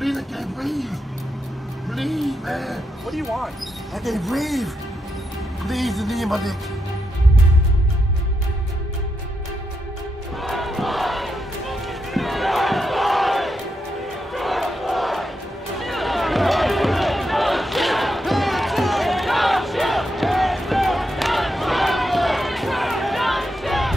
Please, I can't breathe. Please, man. What do you want? I can't breathe. Please, the knee in my dick.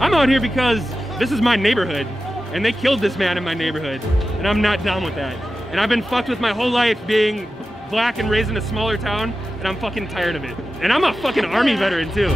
I'm out here because this is my neighborhood and they killed this man in my neighborhood and I'm not down with that. And I've been fucked with my whole life being black and raised in a smaller town and I'm fucking tired of it. And I'm a fucking army veteran too.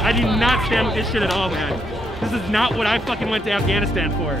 I do not stand with this shit at all, man. This is not what I fucking went to Afghanistan for.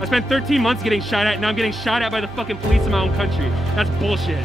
I spent 13 months getting shot at and now I'm getting shot at by the fucking police in my own country. That's bullshit.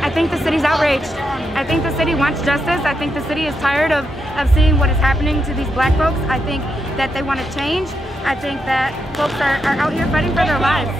I think the city's outraged. I think the city wants justice. I think the city is tired of, of seeing what is happening to these black folks. I think that they want to change. I think that folks are, are out here fighting for their lives.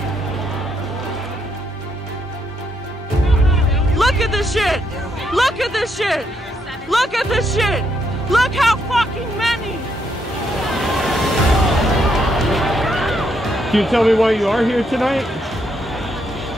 Look at this shit! Look at this shit! Look at this shit! Look how fucking many! Can you tell me why you are here tonight?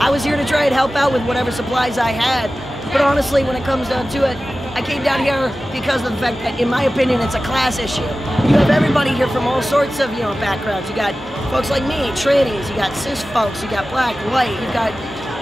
I was here to try and help out with whatever supplies I had. But honestly, when it comes down to it, I came down here because of the fact that, in my opinion, it's a class issue. You have everybody here from all sorts of, you know, backgrounds. You got folks like me, trannies. You got cis folks. You got black, white. You got,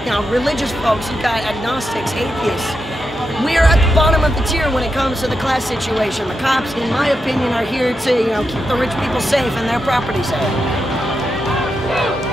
you know, religious folks. You got agnostics, atheists. We are at the bottom of the tier when it comes to the class situation. The cops, in my opinion, are here to, you know, keep the rich people safe and their property safe.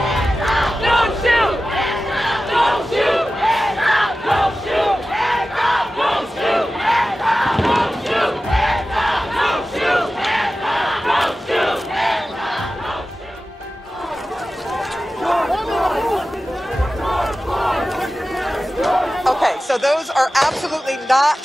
So those are absolutely not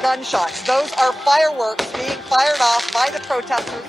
gunshots. Those are fireworks being fired off by the protesters